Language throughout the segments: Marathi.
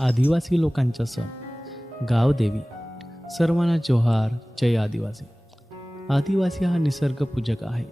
आदिवासी लोकांचा सण. गावदेवी सर्वांना जोहार जय आदिवासी. आदिवासी हा निसर्गपूजक आहे.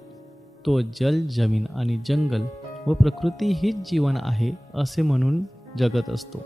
तो जल जमीन आणि जंगल व प्रकृती हीच जीवन आहे असे म्हणून जगत असतो.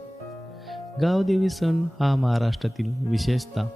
गावदेवी सण हा महाराष्ट्रातील विशेषतः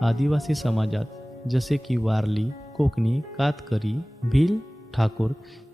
आदिवासी समाजात जसे की वारली कोकणी कातकरी भील ठाकूर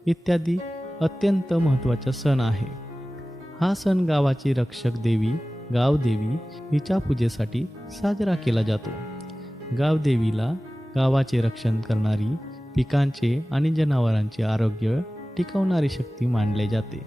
इत्यादी अत्यंत महत्त्वाचा सण आहे. हा सण गावाची रक्षक देवी गावदेवी हिच्या पूजेसाठी साजरा केला जातो. गावदेवीला गावाचे रक्षण करणारी पिकांचे आणि जनावरांचे आरोग्य टिकवणारी शक्ती मानले जाते.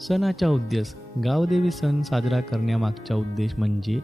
सणाचा उद्देश गावदेवी सण साजरा करण्यामागचा उद्देश म्हणजे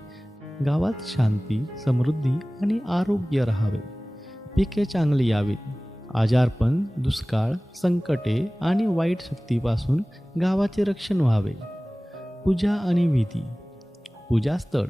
गावात शांती समृद्धी आणि आरोग्य राहावे. पिके चांगली यावीत. आजारपण दुष्काळ संकटे आणि वाईट शक्तीपासून गावाचे रक्षण व्हावे. पूजा आणि विधी पूजास्थळ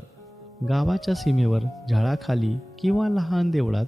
गावाच्या सीमेवर झाडाखाली किंवा लहान देवळात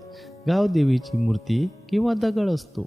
गावदेवीची मूर्ती किंवा दगड असतो.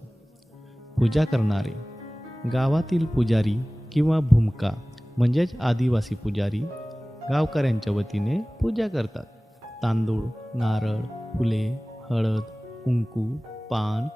पूजा करणारे गावातील पुजारी किंवा भूमका म्हणजेच आदिवासी पुजारी गावकऱ्यांच्या वतीने पूजा करतात. तांदूळ नारळ फुले हळद कुंकू पान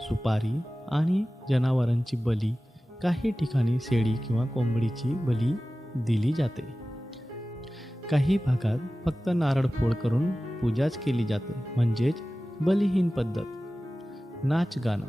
सुपारी आणि जनावरांची बली काही ठिकाणी शेळी किंवा कोंबडीची बली दिली जाते. काही भागात फक्त नारळ फोड करून पूजाच केली जाते म्हणजेच बलिहीन पद्धत. नाच गाणं.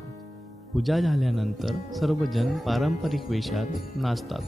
पूजा झाल्यानंतर सर्वजण पारंपरिक वेशात नाचतात.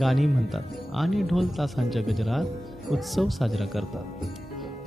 गाणी म्हणतात आणि ढोल तासांच्या गजरात उत्सव साजरा करतात.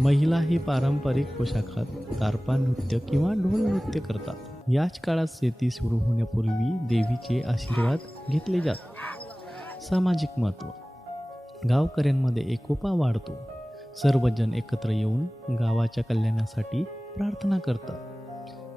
महिला ही पारंपरिक पोशाखात तारपा नृत्य किंवा ढोल नृत्य करतात. याच काळात शेती सुरू होण्यापूर्वी देवीचे आशीर्वाद घेतले जातात सामाजिक महत्त्व गावकऱ्यांमध्ये एकोपा वाढतो. सर्वजण एकत्र येऊन गावाच्या कल्याणासाठी प्रार्थना करतात.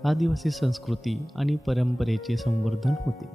आदिवासी संस्कृती आणि परंपरेचे संवर्धन होते.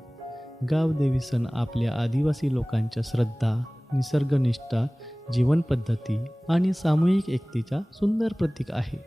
गावदेवी सण आपल्या आदिवासी लोकांच्या श्रद्धा निसर्गनिष्ठा जीवनपद्धती आणि सामूहिक एकतेचा सुंदर प्रतीक आहे.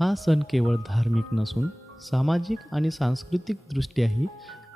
हा सण केवळ धार्मिक नसून सामाजिक आणि सांस्कृतिकदृष्ट्याही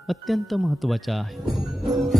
अत्यंत महत्त्वाचा आहे.